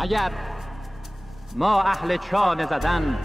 اگر ما اهل چانه زدن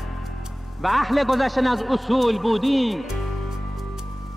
و اهل گذشتن از اصول بودیم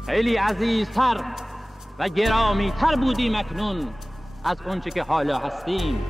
خیلی عزیزتر و گرامیتر بودیم اکنون از اونچه که حالا هستیم.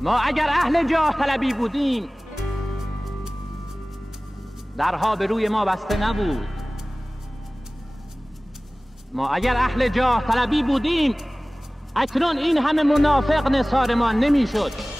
ما اگر اهل جاه طلبی بودیم درها به روی ما بسته نبود. ما اگر اهل جاه طلبی بودیم اکنون این همه منافق نصار ما نمی‌شد.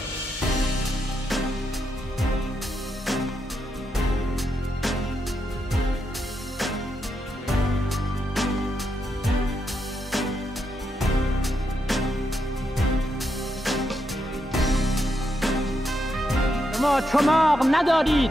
شما چماق ندارید.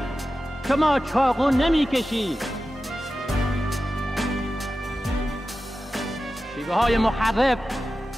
شما چاقون نمی‌کشید. شیوه های محرف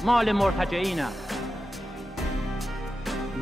مال مرتجعین است.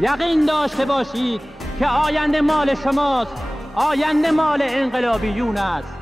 یقین داشته باشید که آینده مال شماست. آینده مال انقلابیون است.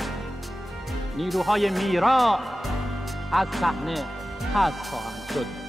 نیروهای میرا از صحنه حذف خواهند شد.